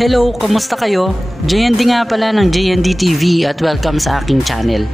Hello, kamusta kayo? JND nga pala ng JND TV at welcome sa aking channel.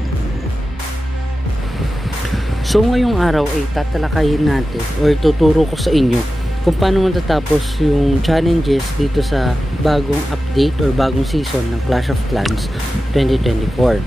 So ngayong araw ay tatalakayin natin or tuturo ko sa inyo kung paano matatapos yung challenges dito sa bagong update or bagong season ng Clash of Clans 2024.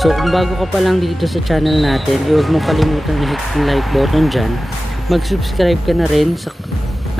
So kung bago ka pa lang dito sa channel natin, huwag mo kalimutan i-hit yung like button dyan. Mag-subscribe ka na rin sa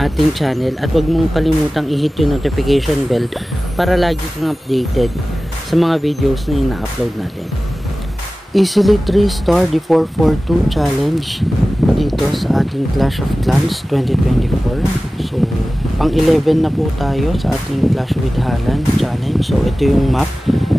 ating channel at huwag mong kalimutang i-hit yung notification bell para lagi kang updated sa mga videos na ina-upload natin. Easily 3 star the 442 challenge dito sa ating Clash of Clans 2024. So, pang 11 na po tayo sa ating Clash with Haaland challenge. So, ito yung map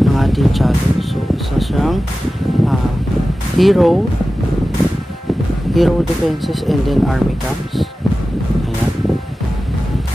ng ating challenge. So, isa siyang uh, hero, hero defenses and then army camps.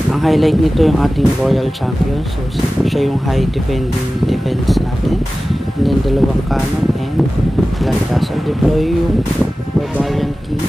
Ang highlight nito yung ating Royal Champion. So, siya yung high defending defense natin. And then, dalawang cannon and Land Castle. Deploy yung Barbarian King.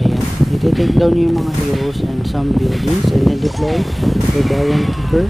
Ayan. Iti-take down yung mga heroes and some buildings. And then, deploy Barbarian Keeper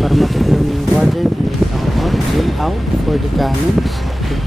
para down yung Warden and out. Out for the cannons.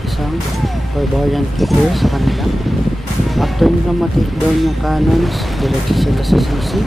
Isang Barbarian Keeper sa kanila. After nila matake down yung cannons, diretso sila sa CC.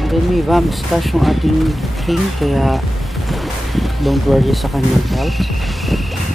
And then may Vamp stash yung ating king, kaya don't worry sa kanyang health.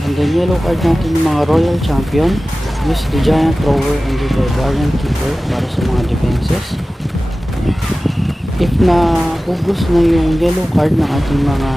And then yellow card natin yung mga royal champion. Use the giant thrower and the barbarian keeper para sa mga defenses. If na ubos na yung yellow card ng ating mga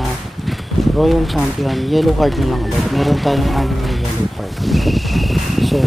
royal champion, yellow card na lang ulit. Meron tayong anim na yellow card. So,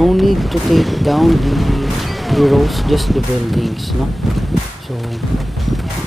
no need to take down the heroes just the buildings no? So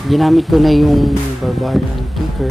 ginamit ko na yung barbarian kicker.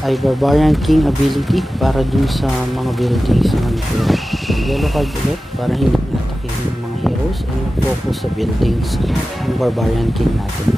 Ay barbarian king ability para dun sa mga buildings ng hero so yellow card ulit para hindi natakihin yung mga heroes and focus sa buildings ng barbarian king natin.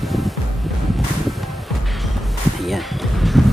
Ayan.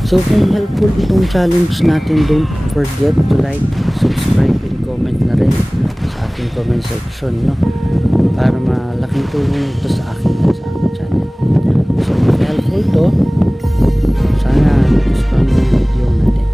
So kung helpful itong challenge natin don't forget to like subscribe and comment na rin sa ating comment section no? Para malaking tulong ito sa akin sa aking channel. So helpful to sana gusto mo yung video natin.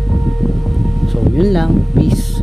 So yun lang. Peace